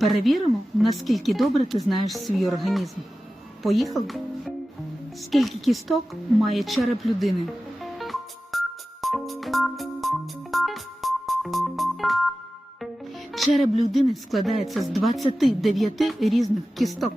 Перевіримо, наскільки добре ти знаєш свій організм. Поїхали? Скільки кісток має череп людини? Череп людини складається з 29 різних кісток.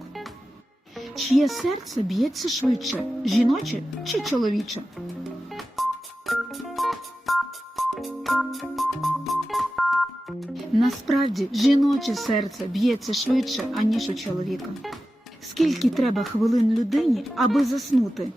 Чиє серце б'ється швидше, жіноче чи чоловіче? Насправді жіноче серце б'ється швидше, аніж у чоловіка. Скільки треба хвилин людині, аби заснути?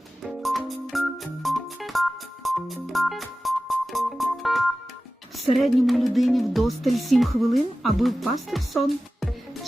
В середньому людині вдосталь 7 хвилин, аби впасти в сон.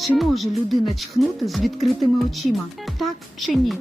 Чи може людина чхнути з відкритими очима? Так чи ні?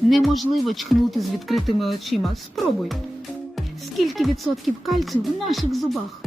Неможливо чхнути з відкритими очима. Спробуй. Скільки відсотків кальцію в наших зубах?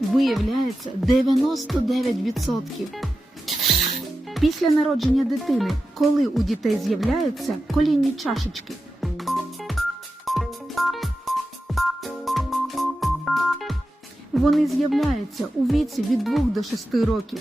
Виявляється 99%. Після народження дитини, коли у дітей з'являються колінні чашечки? Вони з'являються у віці від 2 до 6 років.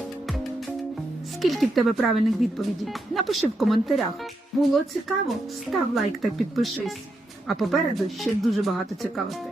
Скільки в тебе правильних відповідей? Напиши в коментарях. Було цікаво? Став лайк та підпишись. А попереду ще дуже багато цікавостей.